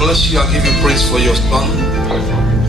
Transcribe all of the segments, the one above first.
bless you. I give you praise for your son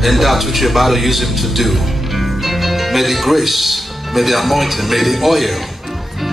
and that which you're about to use him to do. May the grace, may the anointing, may the oil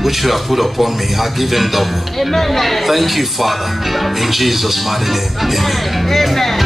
which you have put upon me, I give him double. Amen. Thank you, Father, in Jesus' mighty name. Amen. Amen.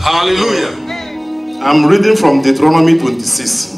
Hallelujah. I'm reading from Deuteronomy 26,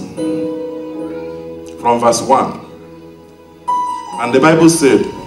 from verse 1. And the Bible said, When you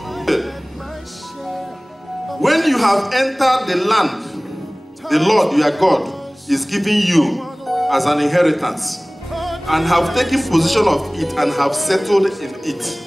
have entered the land, the Lord your God is giving you as an inheritance, and have taken possession of it and have settled in it.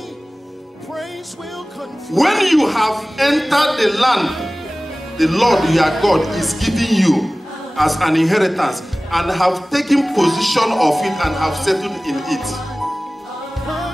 When you have entered the land, the Lord your God is giving you as an inheritance and have taken possession of it and have settled in it.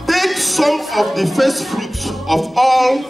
Take some of the first fruits of all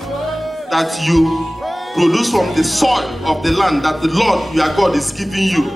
that you produce from the soil of the land that the Lord your God is giving you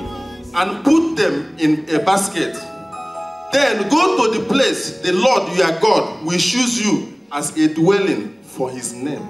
and put them in a basket. Then go to the place the Lord your God will choose you as a dwelling for his name.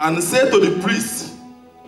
And say to the priest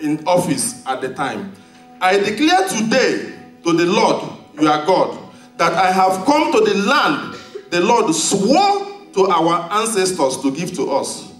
in office at the time, I declare today to the Lord your God that I have come to the land the Lord swore to our ancestors to give to us.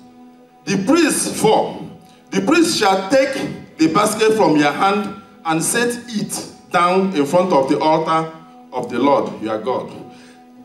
The priest for the priest shall take the basket from your hand and set it down in front of the altar of the Lord your God.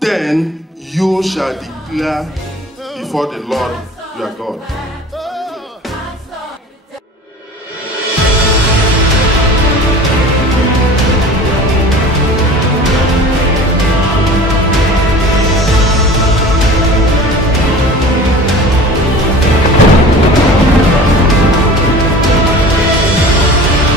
Then you shall declare before the Lord your God.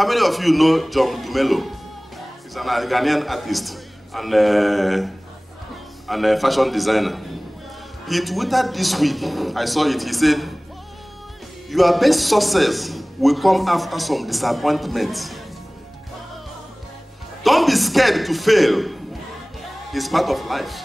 How many of you know John Dumelo? He's an Ghanaian artist and, uh, and a fashion designer. He tweeted this week, I saw it, he said, Your best success will come after some disappointment. Don't be scared to fail. It's part of life.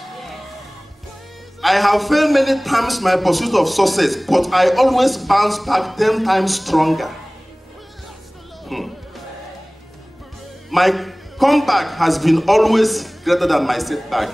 I have failed many times my pursuit of success, but I always bounce back 10 times stronger. Hmm. My comeback has been always greater than my setback.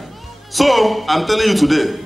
So I'm telling you today,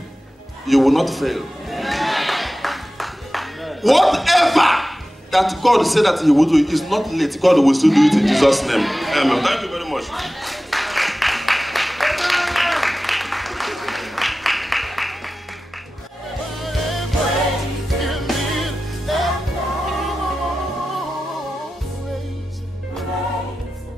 you will not fail. Whatever that God said that He will do is not late. God will still do it in Jesus' name. Amen. Thank you very much.